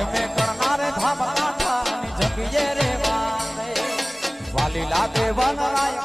એમે કરનારે ધામ કાંઠાની જગીએ રે વાલે વાલી લાગે વનરાય